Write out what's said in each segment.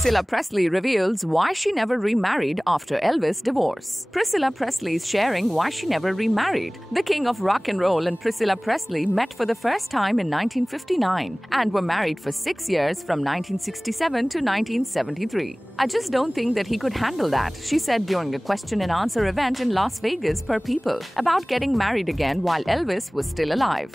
Priscilla Presley reveals why she never remarried after Elvis' divorce. Priscilla Presley is sharing why she never remarried. The king of rock and roll and Priscilla Presley met for the first time in 1959 and were married for six years from 1967 to 1973. I just don't think that he could handle that, she said during a question and answer event in Las Vegas per People about getting married again while Elvis was still alive.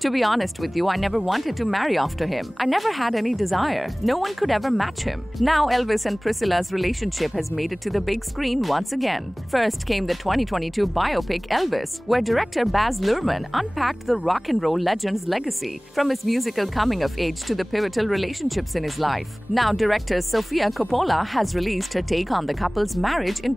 To be honest with you, I never wanted to marry after him. I never had any desire. No one could ever match him. Now Elvis and Priscilla's relationship has made it to the big screen once again. First came the 2022 biopic Elvis, where director Baz Luhrmann unpacked the rock and roll legend's legacy, from his musical coming of age to the pivotal relationships in his life. Now director Sofia Coppola has released her take on the couple's marriage in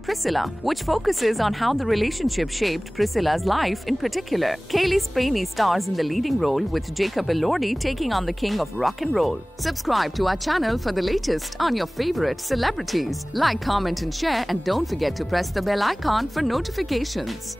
Priscilla, which focuses on how the relationship shaped Priscilla's life in particular. Cailee Spaeny stars in the leading role with Jacob Elordi taking on the king of rock and roll. Subscribe to our channel for the latest on your favorite celebrities. Like, comment and share and don't forget to press the bell icon for notifications.